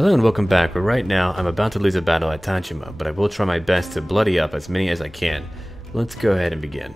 Hello and welcome back, but right now I'm about to lose a battle at Tajima, but I will try my best to bloody up as many as I can. Let's go ahead and begin.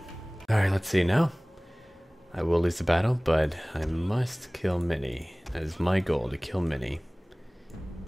Alright, let's see now. I will lose the battle, but I must kill Minnie. That is my goal, to kill Minnie.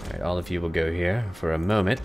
Alright, all of you will go here for a moment.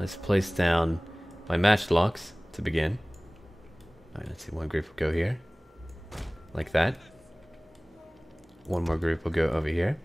Let's place down my matchlocks to begin. Alright, let's see, one group will go here. Like that. One more group will go over here.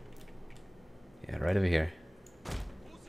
Yeah, right over here.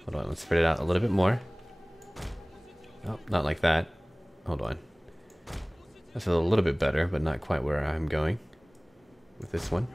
Hold on, let's spread it out a little bit more. Oh, not like that. Hold on. That's a little bit better, but not quite where I'm going with this one.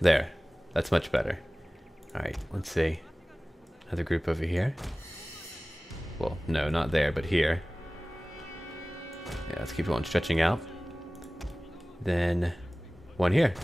There. That's much better. Alright, let's see. Another group over here. Well, no, not there, but here. Yeah, let's keep on stretching out. Then, one here.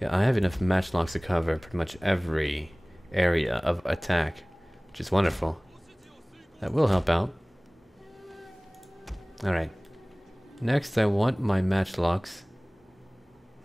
Yeah, I have enough matchlocks to cover pretty much every area of attack, which is wonderful. That will help out. Alright. Next, I want my matchlocks.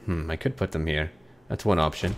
Hmm, I could put them here. That's one option.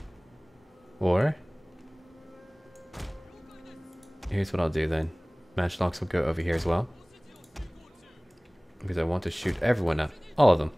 Or... Here's what I'll do then. Matchlocks will go over here as well. Because I want to shoot everyone up. All of them.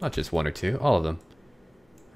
Not just one or two, all of them.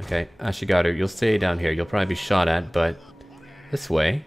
Okay, Ashigaru, you'll stay down here. You'll probably be shot at, but this way,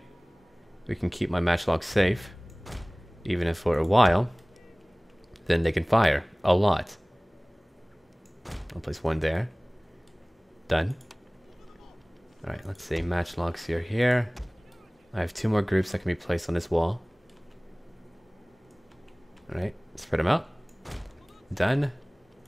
we can keep my matchlock safe, even if for a while, then they can fire a lot. I'll place one there. Done. Alright, let's see. Matchlocks here, here. I have two more groups that can be placed on this wall. Alright, spread them out. Done.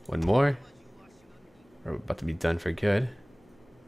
One more. We're about to be done for good.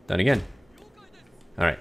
Done again. Alright.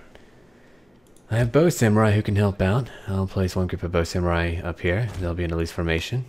I have bow samurai who can help out. I'll place one group of bow samurai up here. They'll be in a loose formation.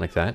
Like that.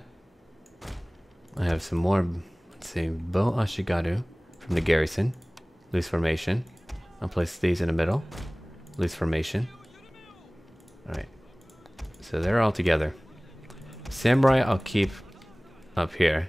I have some more, let's see, bow ashigaru from the garrison. Loose formation. I'll place these in the middle. Loose formation. Alright. So they're all together. Samurai I'll keep up here.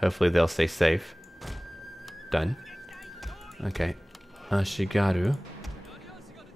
Hopefully they'll stay safe. Done. Okay. Ashigaru.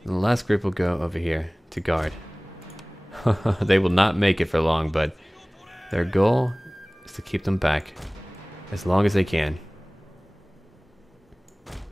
The last group will go over here to guard. they will not make it for long, but their goal is to keep them back as long as they can.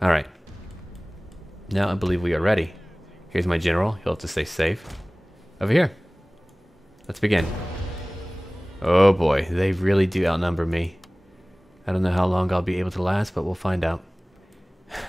Alright. Now I believe we are ready. Here's my general. He'll have to stay safe. Over here. Let's begin. Oh boy, they really do outnumber me. I don't know how long I'll be able to last, but we'll find out.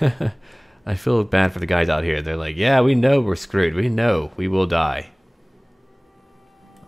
I feel bad for the guys out here. They're like, yeah, we know we're screwed. We know we will die.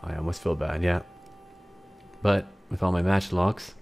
I almost feel bad, yeah. But with all my matchlocks,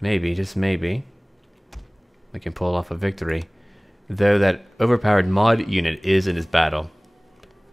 maybe, just maybe, I can pull off a victory. Though that overpowered mod unit is in this battle.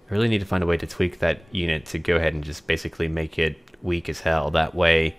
I really need to find a way to tweak that unit to go ahead and just basically make it weak as hell. That way,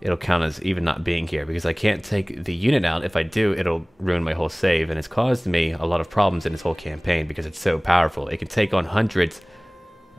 it'll count as even not being here because I can't take the unit out. If I do, it'll ruin my whole save, and it's caused me a lot of problems in this whole campaign because it's so powerful. It can take on hundreds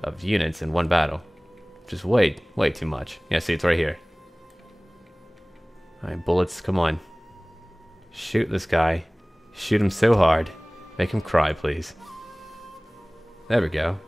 of units in one battle. Just way, way too much. Yeah, see, it's right here. Alright, bullets, come on. Shoot this guy. Shoot him so hard. Make him cry, please. There we go.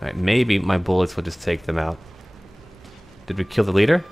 Alright, maybe my bullets will just take them out. Did we kill the leader?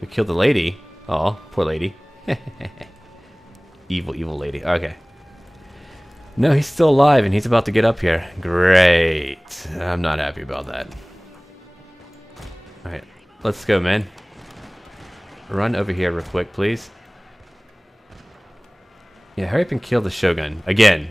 We killed the lady. Oh, poor lady. evil, evil lady. Okay. No, he's still alive and he's about to get up here. Great. I'm not happy about that. Alright, let's go, man. Run over here real quick, please. Yeah, hurry up and kill the Shogun. Again.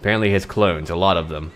Apparently his clones, a lot of them.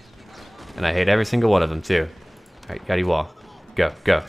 And I hate every single one of them, too. Alright, Yari wall. Go, go.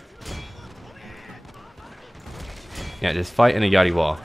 Yeah, just fight in a Yari wall.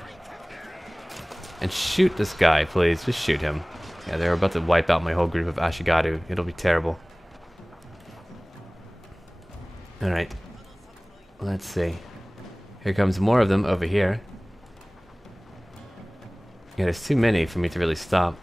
And shoot this guy, please. Just shoot him. Yeah, they're about to wipe out my whole group of Ashigaru. It'll be terrible. Alright. Let's see. Here comes more of them over here. Yeah, there's too many for me to really stop.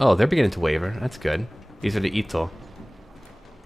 Oh, they're beginning to waver. That's good. These are the Ito.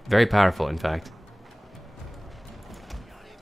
Very powerful, in fact.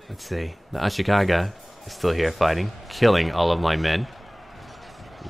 Let's see. The Ashikaga is still here fighting, killing all of my men.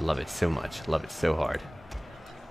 Love it so much. Love it so hard.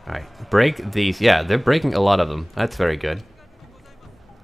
Alright, break these. Yeah, they're breaking a lot of them. That's very good.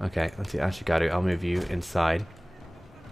Okay, let's see. Ashikaga, I'll move you inside.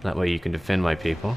That way you can defend my people.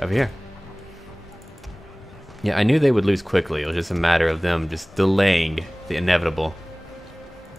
Over here. Yeah, I knew they would lose quickly. It was just a matter of them just delaying the inevitable.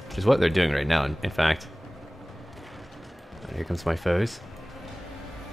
Which is what they're doing right now, in, fact. Here comes my foes.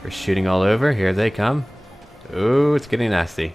We're shooting all over. Here they come. Ooh, it's getting nasty.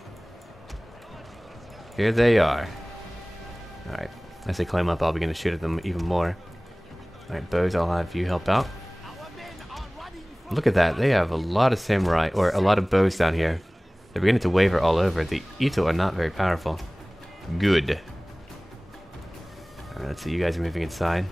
Here they are. Alright. As they climb up, I'll begin to shoot at them even more. Alright, bows, I'll have you help out. Look at that. They have a lot of samurai, or a lot of bows down here. They're beginning to waver all over. The Ito are not very powerful. Good. Let's see. You guys are moving inside.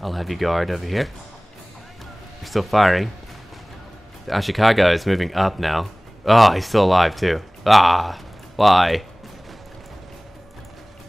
I'll have you guard over here. You're still firing. The Ashikaga is moving up now. Oh, he's still alive too. Ah, why?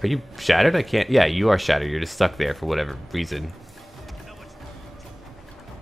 Are you shattered? I can't. Yeah, you are shattered. You're just stuck there for whatever reason.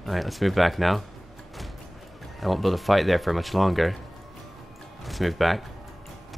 Alright, let's move back now. I won't able to fight there for much longer. Let's move back.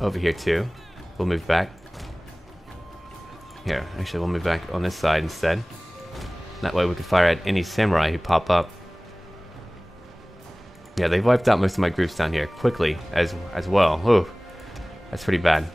Over here too. We'll move back. Here, actually we'll move back on this side instead. That way we can fire at any samurai who pop up. Yeah, they've wiped out most of my groups down here quickly as as well. Ooh, that's pretty bad.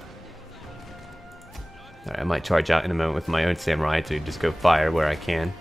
Right, I might charge out in a moment with my own samurai to just go fire where I can.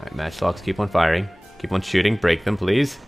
Alright, matchlocks, keep on firing. Keep on shooting, break them, please.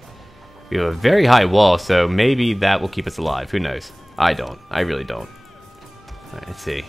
We have a very high wall, so maybe that will keep us alive. Who knows? I don't. I really don't. Let's see.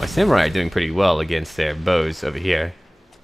My samurai are doing pretty well against their bows over here.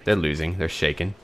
They're losing. They're shaken.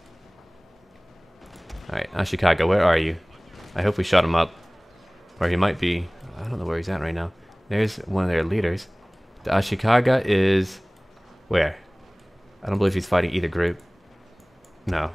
Alright, Ashikaga, where are you? I hope we shot him up. Or he might be... I don't know where he's at right now. There's one of their leaders. The Ashikaga is... Where? I don't believe he's fighting either group. No.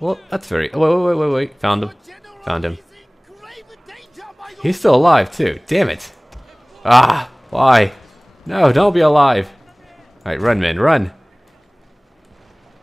Well, that's very... Oh, wait, wait, wait, wait, wait. Found him. Found him. He's still alive, too. Damn it. Ah, why? No, don't be alive. Alright, run, men, run.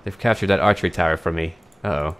They've captured that archery tower from me. Uh-oh.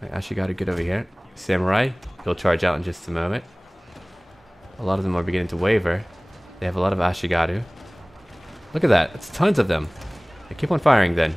I actually got to get over here. Samurai, he'll charge out in just a moment. A lot of them are beginning to waver. They have a lot of Ashigaru. Look at that. It's tons of them. They keep on firing then.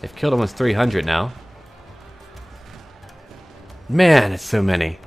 They've killed almost 300 now. Man, it's so many.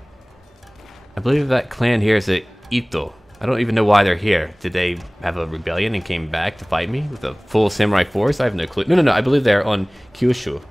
I believe that clan here is a Ito. I don't even know why they're here. Did they have a rebellion and came back to fight me with a full samurai force? I have no clue. No, no, no. I believe they're on Kyushu.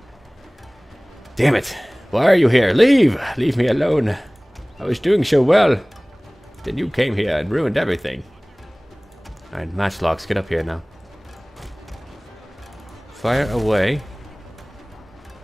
Damn it. Why are you here? Leave! Leave me alone. I was doing so well. Then you came here and ruined everything. Alright, matchlocks, get up here now. Fire away.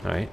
Alright.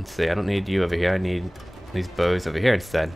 Let's see, I don't need you over here. I need these bows over here instead.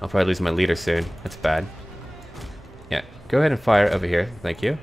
I'll probably lose my leader soon. That's bad. Yeah, go ahead and fire over here. Thank you.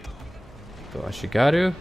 Go.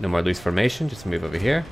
No more loose formation. Just move over here.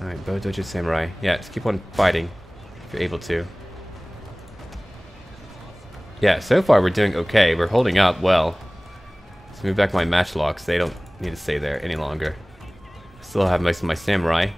Alright, Bow Samurai. Yeah, just keep on fighting if you're able to. Yeah, so far we're doing okay. We're holding up well. Let's move back my matchlocks. They don't need to stay there any longer. Still have most of my samurai.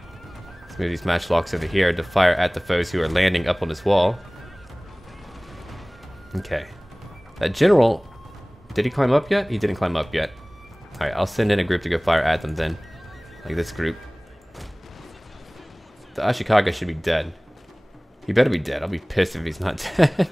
Let's move these matchlocks over here to fire at the foes who are landing up on this wall. Okay. That general... Did he climb up yet? He didn't climb up yet. Alright, I'll send in a group to go fire at them then. Like this group. The Ashikaga should be dead. He better be dead. I'll be pissed if he's not dead.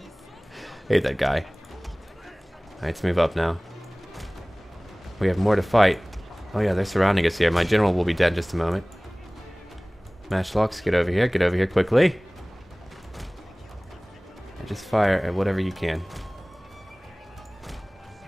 Hate that guy. Alright, let's move up now. We have more to fight. Oh yeah, they're surrounding us here. My general will be dead in just a moment. Matchlocks, get over here. Get over here quickly. And just fire at whatever you can.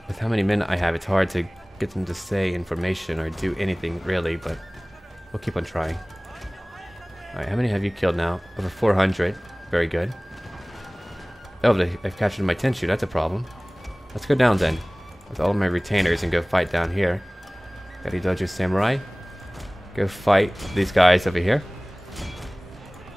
With how many men I have, it's hard to get them to say information or do anything really, but we'll keep on trying. Alright, how many have you killed now? Over 400. Very good. Oh, they've captured my Tenshu. That's a problem. Let's go down then. With all of my retainers and go fight down here. Dojo Samurai. Go fight these guys over here.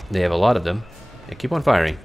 They have a lot of them. Yeah, keep on firing.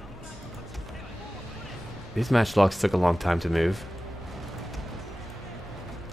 These matchlocks took a long time to move.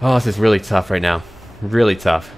Oh, this is really tough right now. Really tough.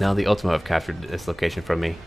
Now the Otomo have captured this location from me.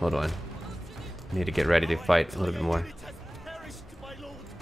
Hold on. Need to get ready to fight a little bit more.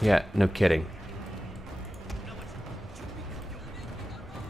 Yeah, no kidding.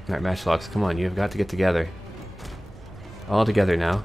Alright, Matchlocks, come on, you've got to get together. All together now.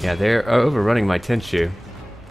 Yeah, they're uh, overrunning my Tenshu,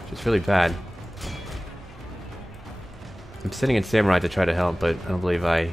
which is really bad. I'm sitting in Samurai to try to help, but I don't believe I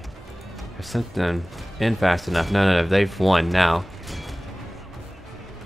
have sent them in fast enough. No, no, no, they've won now.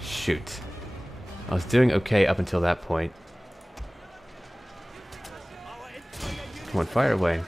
Shoot. I was doing okay up until that point. Come on, fire away.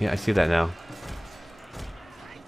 Yeah, I see that now.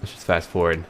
Let's just fast forward.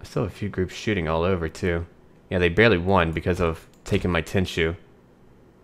I still have a few groups shooting all over, too. Yeah, they barely won because of taking my Tenshu.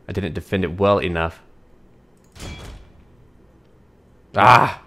I didn't defend it well enough. Ah!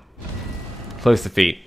Close defeat.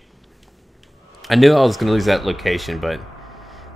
I knew I was going to lose that location, but...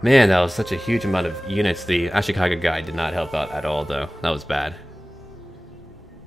Man, that was such a huge amount of units. The Ashikaga guy did not help out at all, though. That was bad.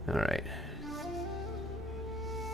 Alright.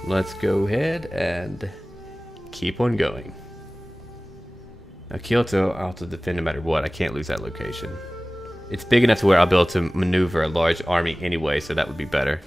Let's go ahead and keep on going. Now Kyoto, I'll have to defend no matter what. I can't lose that location. It's big enough to where I'll be able to maneuver a large army anyway, so that would be better.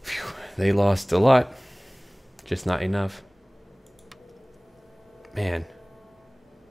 Phew, they lost a lot. Just not enough. Man.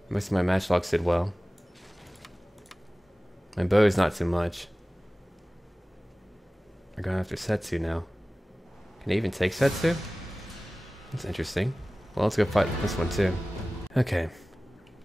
Most of my matchlocks did well. My bow is not too much. I'm going after Setsu now. Can I even take Setsu? That's interesting. Well, let's go fight this one too. Okay.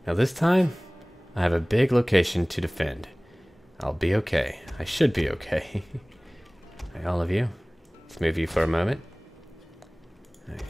Now this time, I have a big location to defend. I'll be okay. I should be okay. all of you. Let's move you for a moment.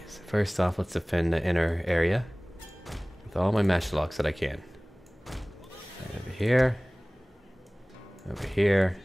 So first off, let's defend the inner area with all my matchlocks that I can. Right over here. Over here.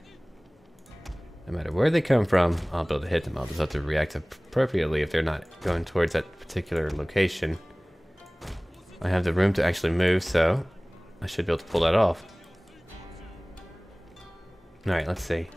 No matter where they come from, I'll be able to hit them. I'll just have to react appropriately if they're not going towards that particular location. I have the room to actually move, so I should be able to pull that off. Alright, let's see.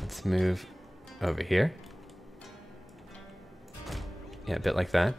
Let's move over here. Yeah, a bit like that.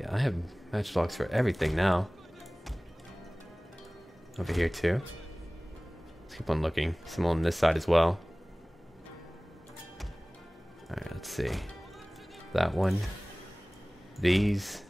Yeah, I have matchlocks for everything now. Over here too. Let's keep on looking. Some on this side as well. Alright, let's see. That one. These.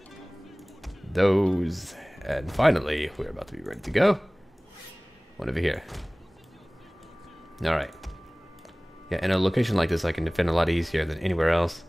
Those. And finally, we're about to be ready to go. One over here. Alright. Yeah, in a location like this, I can defend a lot easier than anywhere else.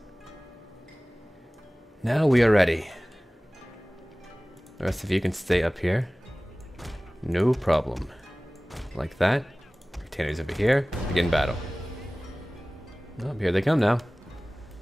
Now we are ready. The rest of you can stay up here. No problem. Like that. Retainers over here. Begin battle. Oh, here they come now.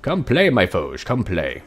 Come play, my foes. Come play.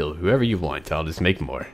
Kill whoever you want. I'll just make more.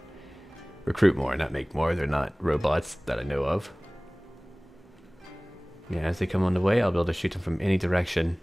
Recruit more, not make more. They're not robots that I know of. Yeah, as they come on the way, I'll be able to shoot them from any direction.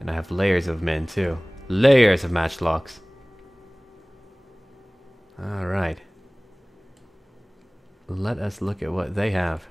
And I have layers of men, too. Layers of matchlocks. Alright. Let us look at what they have.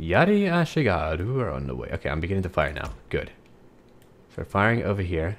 Yari Ashigaru are on the way. Okay, I'm beginning to fire now. Good. So firing over here.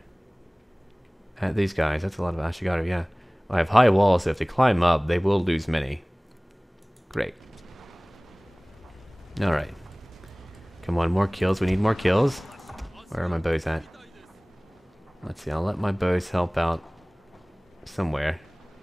At these guys. That's a lot of Ashigaru, yeah. I have high walls, so if they climb up, they will lose many. Great. Alright. Come on, more kills. We need more kills. Where are my bows at? Let's see, I'll let my bows help out somewhere,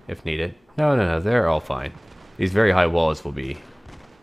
if needed. No, no, no, they're all fine. These very high walls will be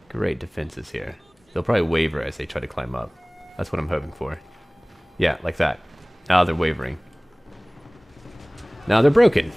great defenses here. They'll probably waver as they try to climb up. That's what I'm hoping for. Yeah, like that. Now they're wavering. Now they're broken.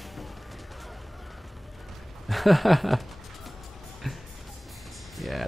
yeah,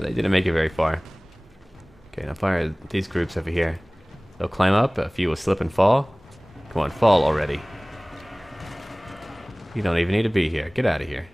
they didn't make it very far. Okay, now fire these groups over here. They'll climb up, a few will slip and fall. Come on, fall already. You don't even need to be here. Get out of here.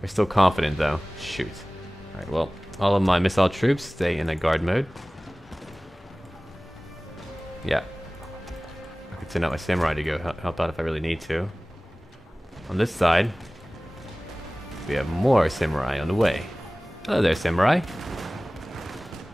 They're still confident, though. Shoot. Alright, well, all of my missile troops stay in a guard mode. Yeah. Send out my samurai to go help out if I really need to. On this side, we have more samurai on the way. Hello there, samurai.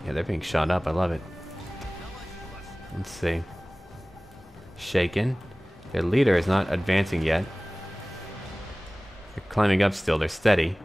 Yeah, they're being shot up. I love it. Let's see. Shaken. Their leader is not advancing yet. They're climbing up still. They're steady.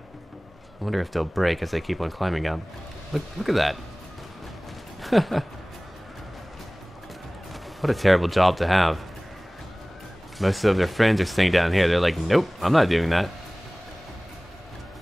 I wonder if they'll break as they keep on climbing up. Look, look at that. what a terrible job to have. Most of their friends are staying down here. They're like, nope, I'm not doing that.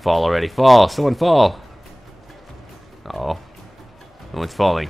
Fall already. Fall! Someone fall! Oh. No one's falling.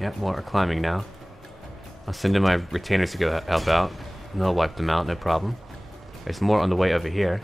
Yep, more are climbing now. I'll send in my retainers to go help out. And they'll wipe them out, no problem. There's more on the way over here.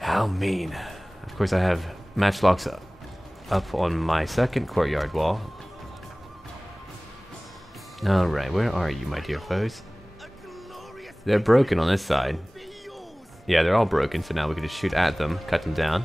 How mean. Of course I have matchlocks up, on my second courtyard wall. Alright, where are you, my dear foes? They're broken on this side. Yeah, they're all broken, so now we can just shoot at them, cut them down.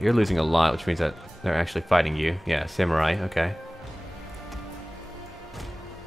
You're losing a lot, which means that they're actually fighting you. Yeah, samurai, okay.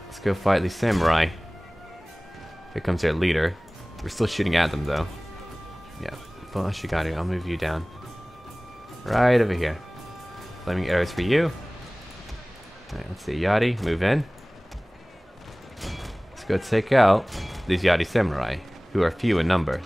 Let's go fight the samurai. Here comes their leader. We're still shooting at them, though. Yeah, well, Ashigaru, I'll move you down. Right over here. Flaming arrows for you. Alright, let's see. Yari, move in. Let's go take out these Yari samurai, who are few in number.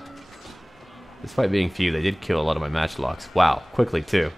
Despite being few, they did kill a lot of my matchlocks. Wow, quickly too.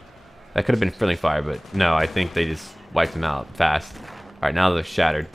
That could have been friendly fire, but no, I think they just wiped them out fast. Alright, now they're shattered.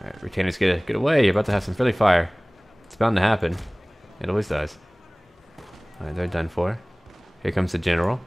Alright, retainers get, get away. You're about to have some friendly fire. It's bound to happen. It always does. Alright, they're done for. Here comes the general.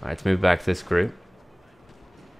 Alright, let's move back to this group.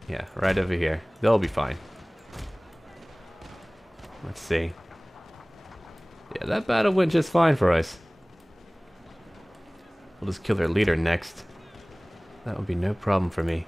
Yeah, right over here. They'll be fine. Let's see. Yeah, that battle went just fine for us. We'll just kill their leader next. That would be no problem for me.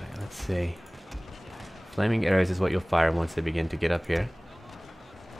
Right, let's see. Flaming arrows is what you'll fire once they begin to get up here.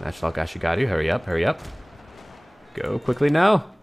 Matchlock Ashigaru, hurry up, hurry up. Go quickly now.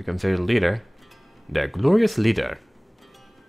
Here comes their leader. Their glorious leader.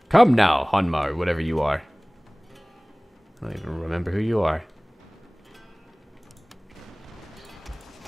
Come now, Hanmar, whatever you are. I don't even remember who you are.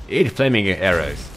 Eight flaming arrows.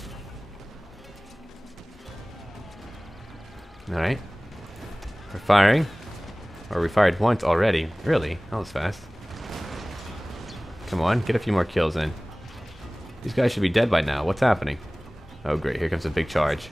Alright. We're firing. Or we fired once already. Really? That was fast. Come on, get a few more kills in. These guys should be dead by now. What's happening? Oh great, here comes a big charge.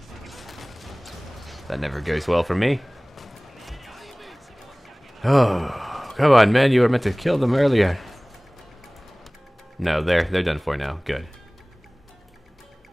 That never goes well for me. Oh, come on, man. You were meant to kill them earlier. No, they're, they're done for now. Good.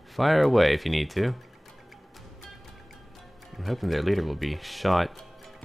Fire away if you need to. I'm hoping their leader will be shot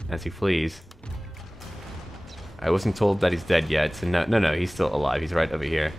as he flees. I wasn't told that he's dead yet, so no, no, no, he's still alive. He's right over here.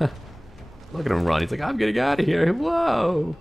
Look at him run. He's like, I'm getting out of here. Whoa.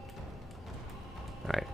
Alright.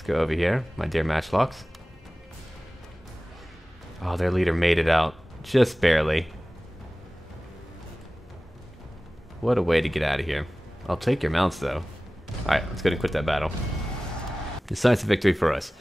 Let's go over here, my dear matchlocks. Oh, their leader made it out. Just barely. What a way to get out of here. I'll take your mounts, though. Alright, let's go and quit that battle. Decisive victory for us.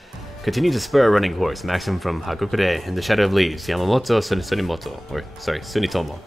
Continue to spur a running horse, Maxim from Hagakure in the Shadow of Leaves, Yamamoto Sunimoto, or, sorry, Sunitomo.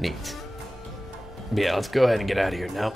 Neat. Yeah, let's go ahead and get out of here now.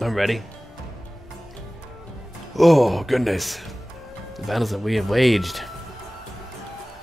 I'm ready. Oh, goodness. The battles that we have waged.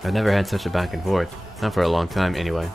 I've never had such a back and forth. Not for a long time, anyway.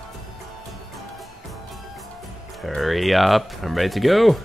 Hurry up. I'm ready to go.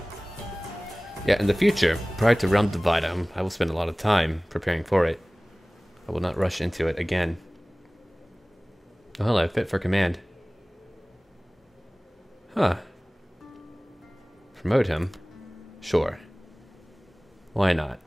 Yeah, in the future, prior to Realm Divide, I will spend a lot of time preparing for it. I will not rush into it again. Oh, hello. Fit for command. Huh. Promote him? Sure. Why not?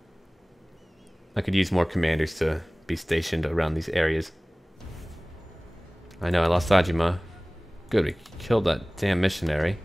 I could use more commanders to be stationed around these areas. I know, I lost Tajima. Good, we killed that damn missionary.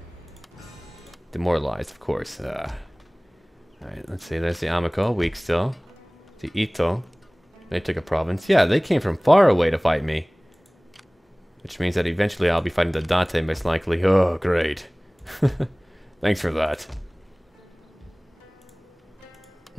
Demoralized, of course. Uh, Alright, let's see. There's the Amako, weak still. The Ito. They took a province. Yeah, they came from far away to fight me. Which means that eventually I'll be fighting the Date, most likely. Oh, great. Thanks for that.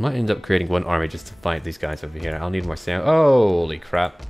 Might end up creating one army just to fight these guys over here. I'll need more sand. Oh, holy crap.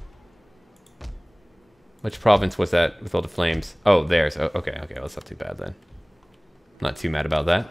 Which province was that with all the flames? Oh, theirs. Oh, okay, okay, well, that's not too bad then. Not too mad about that.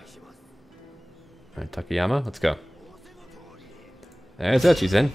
Alright, Takayama, let's go. There's Uchizen.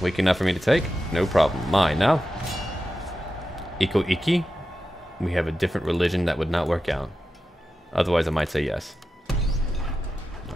Weak enough for me to take? No problem. Mine now. Ikko Ikki? We have a different religion that would not work out. Otherwise, I might say yes.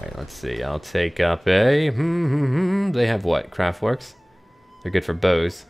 Alright, let's see. I'll take up a... Hmm, hmm, hmm. They have what? Craftworks? They're good for bows.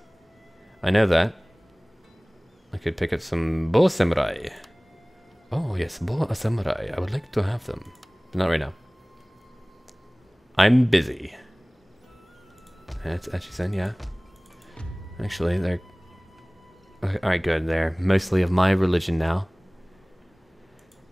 I know that. I could pick up some bow samurai. Oh, yes, bow samurai. I would like to have them. But not right now. I'm busy. That's Echizen, yeah. Actually, they're... Alright, good. They're mostly of my religion now.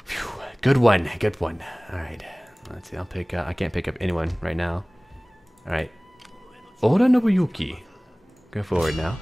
Phew, good one, good one. Alright, let's see. I'll pick uh, I can't pick up anyone right now. Alright. Oda Nobuyuki. Go forward now.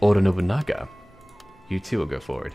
Oda Nobunaga. You too will go forward.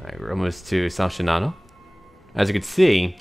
Alright, we're almost to South Shinano. As you can see,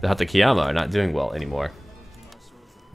the Hatakeyama are not doing well anymore.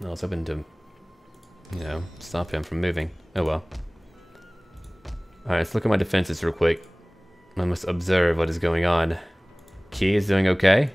I was hoping to, you know, stop him from moving. Oh well. Alright, let's look at my defenses real quick. I must observe what is going on. Key is doing okay.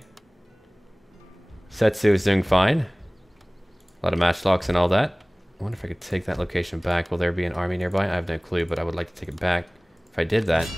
Setsu is doing fine. A lot of matchlocks and all that. I wonder if I could take that location back. Will there be an army nearby? I have no clue, but I would like to take it back. If I did that,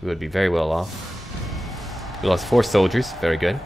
we would be very well off. We lost four soldiers. Very good.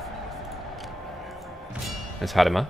There's Harima.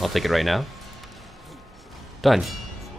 I'll take it right now. Done.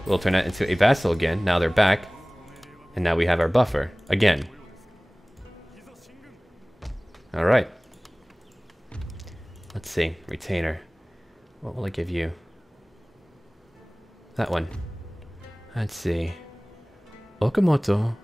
We'll turn that into a vassal again. Now they're back. And now we have our buffer. Again. Alright. Let's see. Retainer. What will I give you? That one. Let's see. Okamoto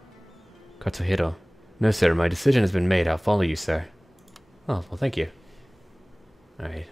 Katsuhiro. No, sir. My decision has been made. I'll follow you, sir. Oh, well, thank you. Alright.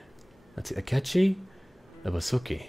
Let's see. Akechi Iwasuki.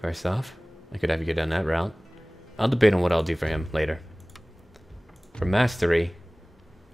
First off, I could have you go down that route. I'll debate on what I'll do for him later. For mastery,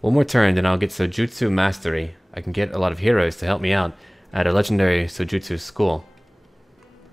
one more turn, then I'll get Sojutsu mastery. I can get a lot of heroes to help me out at a legendary Sojutsu school.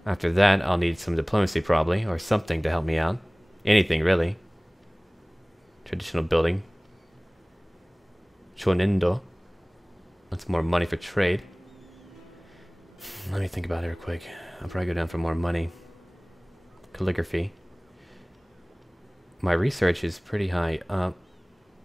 After that, I'll need some diplomacy probably, or something to help me out. Anything, really. Traditional building. Chonindo. That's more money for trade. Let me think about it real quick. I'll probably go down for more money. Calligraphy. My research is pretty high up.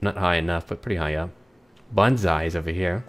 Not high enough, but pretty high up. Bonsai is over here.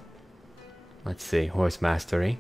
Let's see. Horse mastery.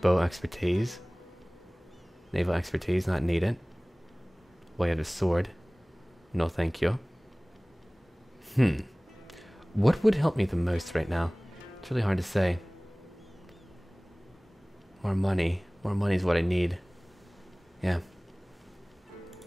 Bow expertise. Naval expertise, not needed. Way of the sword. No thank you. Hmm. What would help me the most right now? It's really hard to say. More money. More money is what I need. Yeah.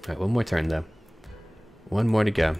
Alright, one more turn though. One more to go.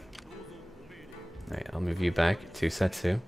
Alright, I'll move you back to Setsu.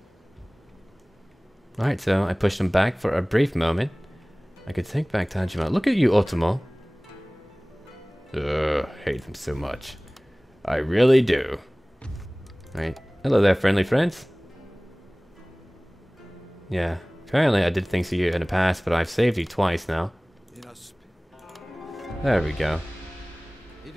Alright, so I pushed him back for a brief moment. I could take back to Tajima. Look at you, Otomo. Ugh, hate them so much. I really do. Alright. Hello there, friendly friends. Yeah, Apparently I did things to you in the past, but I've saved you twice now. There we go.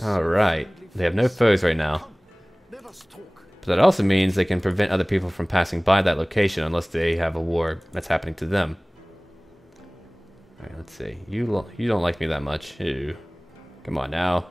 Alright. They have no foes right now. But that also means they can prevent other people from passing by that location unless they have a war that's happening to them. Alright, let's see. You you don't like me that much. Ew. Come on now.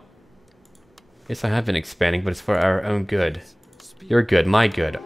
Yes, I have been expanding, but it's for our own good. Your good, my good.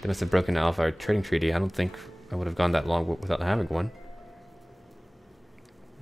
They must have broken off our trading treaty. I don't think I would have gone that long without having one.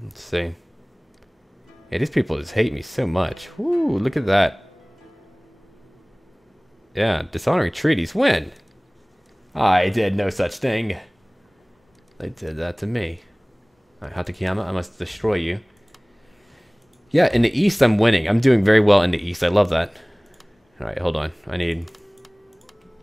Let's see. Yeah, these people just hate me so much. Woo, look at that. Yeah, dishonoring treaties. When? I did no such thing. They did that to me. Right, Hatakeyama, I must destroy you. Yeah, in the east I'm winning. I'm doing very well in the east. I love that. Alright, hold on. I need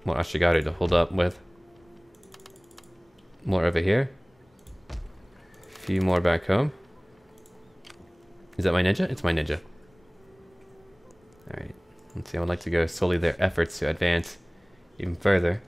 more Ashigaru to hold up with. More over here. A few more back home. Is that my ninja? It's my ninja. Alright. Let's see, I would like to go solely their efforts to advance even further.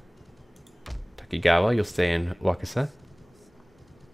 Takigawa, you'll stay in Wakasa.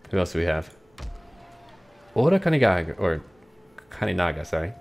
Who else do we have? Ora Kanigaga, or Kaninaga, sorry.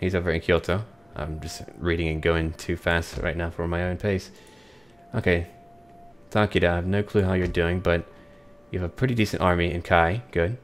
He's over in Kyoto. I'm just reading and going too fast right now for my own pace. Okay. Takeda, I have no clue how you're doing, but you have a pretty decent army in Kai. Good.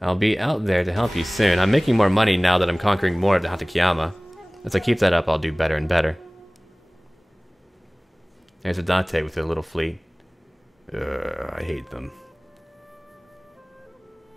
I'll be out there to help you soon. I'm making more money now that I'm conquering more of the Hatakeyama. As I keep that up, I'll do better and better. There's a Date with a little fleet. Ugh, I hate them.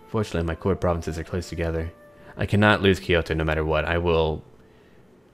Fortunately, my core provinces are close together. I cannot lose Kyoto no matter what. I will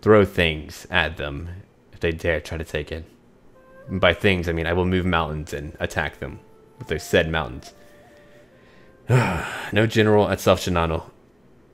throw things at them if they dare try to take it. by things, I mean I will move mountains and attack them with those said mountains. no general at South Shinano.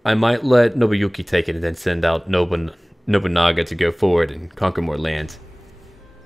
I might let Nobuyuki take it and then send out Nobun Nobunaga to go forward and conquer more land.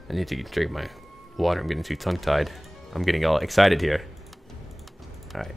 I need to drink my water. I'm getting too tongue-tied. I'm getting all excited here. Alright.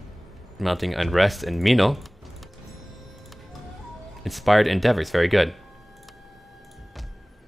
Mounting Unrest and Mino. Inspired Endeavors. Very good.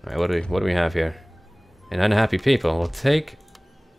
Alright, what do we what do we have here? An unhappy people. We'll take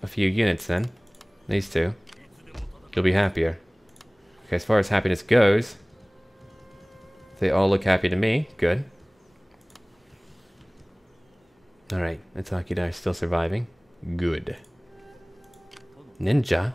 a few units then. These two. You'll be happier. Okay, as far as happiness goes, they all look happy to me. Good. Alright, Itakida is still surviving. Good. Ninja?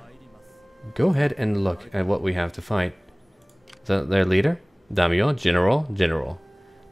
Go ahead and look at what we have to fight. Is that their leader? Daimyo? General? General.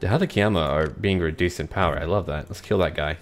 The Hatakeyama are being reduced in power. I love that. Let's kill that guy.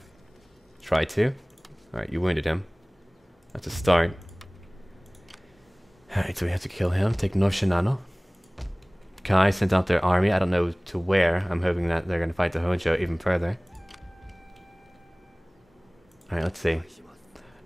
Try to. Alright, you wounded him. That's a start. Alright, so we have to kill him. Take North Shinano. Kai sent out their army. I don't know to where. I'm hoping that they're going to fight the Hojo even further. Alright, let's see.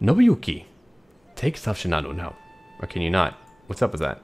Nobuyuki. Take South Shinano now. Or can you not? What's up with that?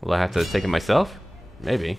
Will I have to take it myself? Maybe.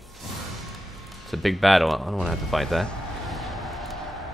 It's a big battle. I don't want to have to fight that.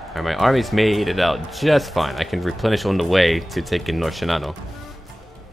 Alright, my army's made it out just fine. I can replenish on the way to take in North Shinano.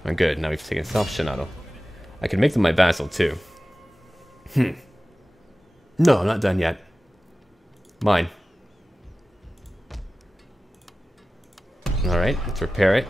I'm good. Now we've taken South Shinano. I can make them my vassal too. Hmm. No, not done yet. Mine. Alright, let's repair it.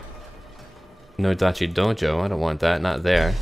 No Dachi Dojo, I don't want that, not there.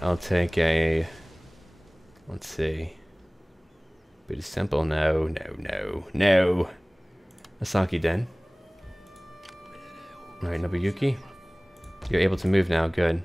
I'll take a... Let's see. Pretty simple, no, no, no, no. Asaki Den. Alright, Nobuyuki. You're able to move now, good.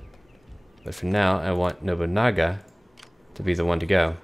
But for now, I want Nobunaga to be the one to go.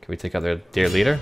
Can we take out their dear leader?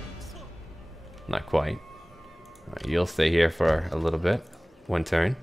Not quite. You'll stay here for a little bit. One turn.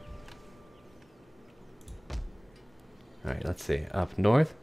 Alright, let's see. Up north?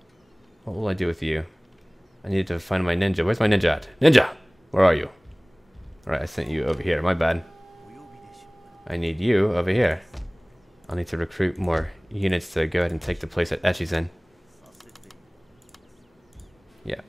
What will I do with you? I need to find my ninja. Where's my ninja at? Ninja! Where are you? Alright, I sent you over here. My bad. I need you over here. I'll need to recruit more units to go ahead and take the place at Echizen. Yeah.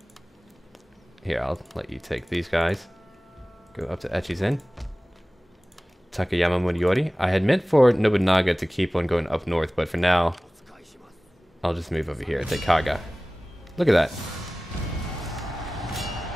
Here, I'll let you take these guys. Go up to Echizen. Takayama Moriori. I had meant for Nobunaga to keep on going up north, but for now, I'll just move over here. Take Kaga. Look at that.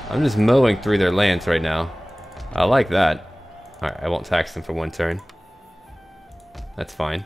I'm just mowing through their lands right now. I like that. Alright, I won't tax them for one turn. That's fine.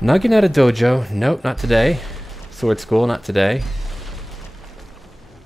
Naginata Dojo. Nope, not today. Sword School, not today.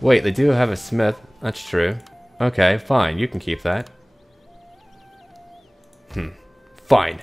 Wait, they do have a smith. That's true. Okay, fine. You can keep that. Hmm. Fine.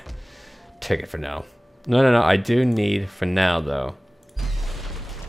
Take it for now. No, no, no. I do need, for now, though,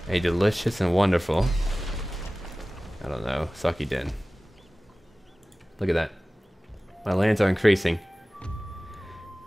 a delicious and wonderful, I don't know, Saki Den. Look at that. My lands are increasing.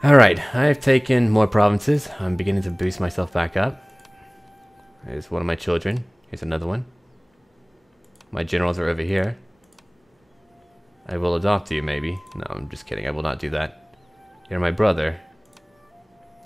Alright, I've taken more provinces. I'm beginning to boost myself back up. Here's one of my children. Here's another one. My generals are over here. I will adopt you, maybe. No, I'm just kidding. I will not do that. You're my brother.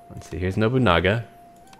Let's see, here's Nobunaga.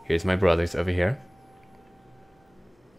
Here's my brothers over here.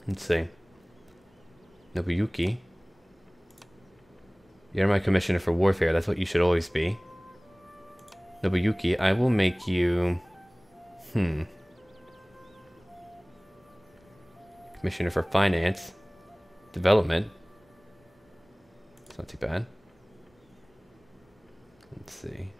Let's see. Nobuyuki. You're my commissioner for warfare. That's what you should always be. Nobuyuki, I will make you... Hmm. Commissioner for finance. Development. It's not too bad. Let's see.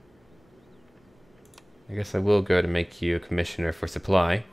I guess I will go to make you a commissioner for supply.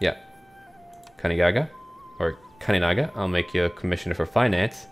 Yeah. Kanigaga. Or Kaninaga. I'll make you a commissioner for finance.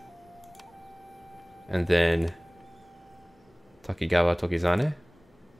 And then Takigawa Tokizane.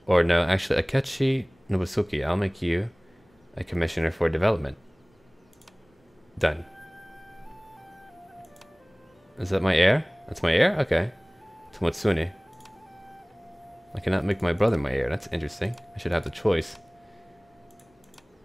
Or no, actually Akechi Nobusuki, I'll make you a commissioner for development. Done. Is that my heir? That's my heir? Okay. Tomotsune. I cannot make my brother my heir. That's interesting. I should have the choice.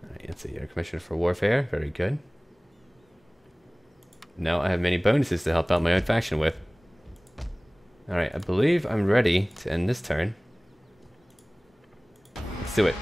Alright, let's see here. Commissioner for Warfare. Very good. Now I have many bonuses to help out my own faction with. Alright, I believe I'm ready to end this turn. Let's do it.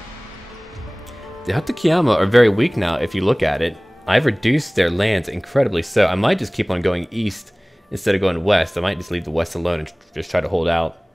The Hatakeyama are very weak now if you look at it. I've reduced their lands incredibly so. I might just keep on going east instead of going west. I might just leave the west alone and just try to hold out.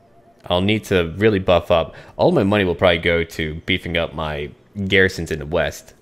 I'll need to really buff up. All my money will probably go to beefing up my garrisons in the west.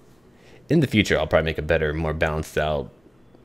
In the future, I'll probably make a better, more balanced out,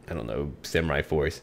I don't know, samurai force.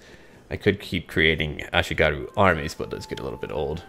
I could keep creating Ashigaru armies, but those get a little bit old.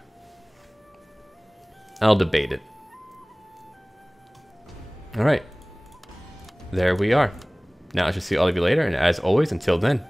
I'll debate it. Alright. There we are. Now I shall see all of you later, and as always, until then,